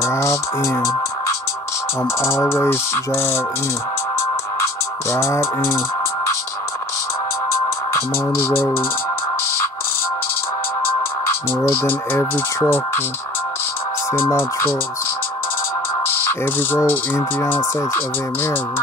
drive in. I'm always drive in. Drive in. I'm on the road more than every trucker, semi trucks, every road in the States of America.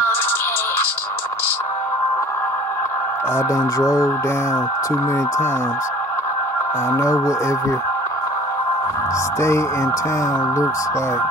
I done drove down too many times. I know what every state and town looks like.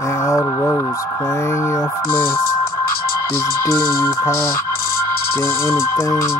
And all the roads playing Yung Faness is getting you high than anything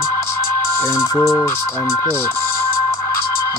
and drugs unplugged.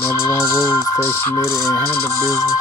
Number one rule stay committed and handle business.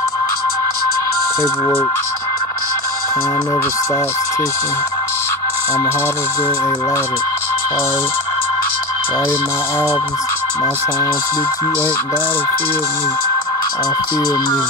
Paperwork. Time never stops ticking. I'm harder than a ladder. Hard. Writing my albums, my songs, but you ain't feel me. I feel me.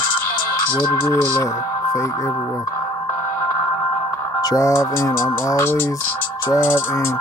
Where the real at? Fake everywhere. Drive in. I'm always drive in.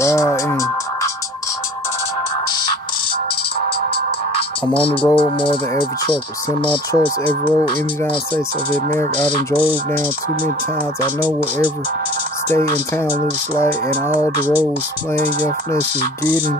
Ride in. I'm on the road more than every trucker. my trucks every road in the United States of America. I done drove down too many times. I know what every state and town looks like, and all the roads playing your flesh is getting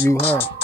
you high.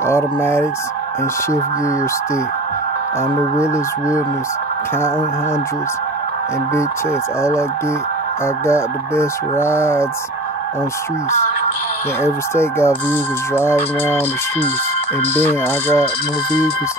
Automatics and shift gears stick. I'm the realest realness, counting hundreds and big checks. All I get, I got the best rides on streets. Then every state got vehicles driving around the streets. And then I got more vehicles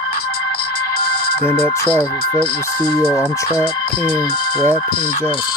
than that traffic. Fuck the studio. I'm trapping, rapping, just.